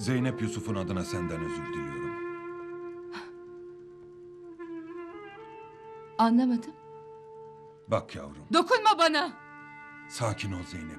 Zeynep Yusuf'un adına senden özür diliyorum. Anlamadım. Bak yavrum, Dokunma bana. sakin ol Zeynep.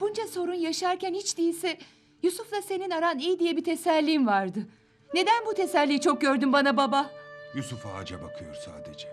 Bunca sorun yaşarken hiç değilse Yusuf'la senin aran iyi diye bir tesellim vardı. Neden bu teselliyi çok gördün bana baba? Yusuf ağaca bakıyor sadece.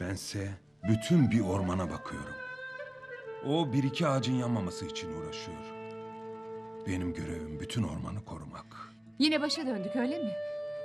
Bense bütün bir ormana bakıyorum. O bir iki ağacın yanmaması için uğraşıyor. Benim görevim bütün ormanı korumak. Yine başa döndük öyle mi?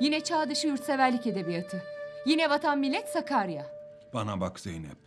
Yine çağ dışı yurtseverlik edebiyatı. Yine vatan millet Sakarya. Bana bak Zeynep.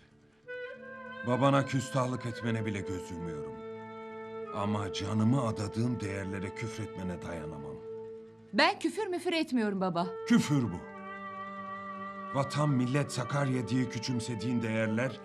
Babana küstahlık etmene bile göz yumuyorum. Ama canımı adadığım değerlere küfretmene dayanamam. Ben küfür müfür etmiyorum baba. Küfür bu. Vatan, millet, Sakarya diye küçümsediğin değerler...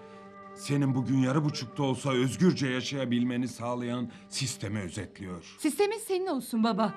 ...senin bugün yarı buçukta olsa özgürce yaşayabilmeni sağlayan sistemi özetliyor. Sistemin senin olsun baba.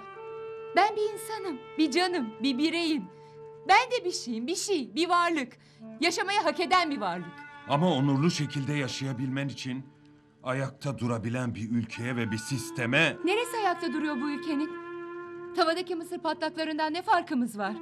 Ben bir insanım, bir canım, bir bireyim. Ben de bir şeyim, bir şey, bir varlık. Yaşamayı hak eden bir varlık. Ama onurlu şekilde yaşayabilmen için... ...ayakta durabilen bir ülkeye ve bir sisteme... Neresi ayakta duruyor bu ülkenin? Tavadaki mısır patlaklarından ne farkımız var?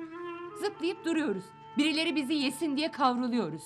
Zıplayıp duruyoruz. Birileri bizi yesin diye kavruluyoruz.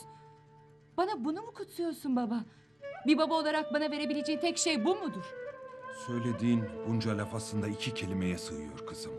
Bana bunu mu kutsuyorsun baba? Bir baba olarak bana verebileceğin tek şey bu mudur? Söylediğin bunca laf aslında iki kelimeye sığıyor kızım.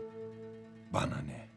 Bana ne?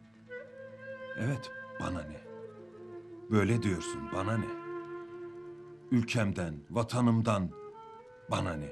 Evet, bana ne? Böyle diyorsun, bana ne? Ülkemden, vatanımdan bana ne?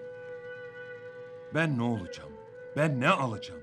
Ben ne olacağım? Ben ne alacağım?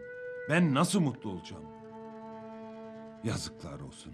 Ben nasıl mutlu olacağım? Yazıklar olsun.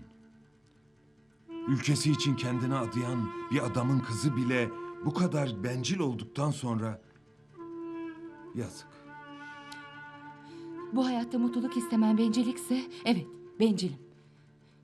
Ülkesi için kendini adayan bir adamın kızı bile bu kadar bencil olduktan sonra yazık. Bu hayatta mutluluk istemen bencillikse evet bencilim.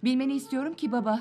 Bilmeni istiyorum ki baba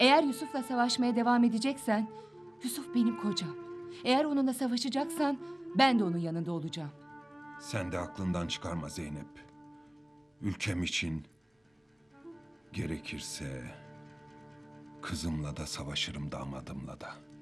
eğer Yusuf'la savaşmaya devam edeceksen Yusuf benim kocam. Eğer onunla savaşacaksan ben de onun yanında olacağım. Sen de aklından çıkarma Zeynep. Ülkem için gerekirse kızımla da savaşırım damadımla da.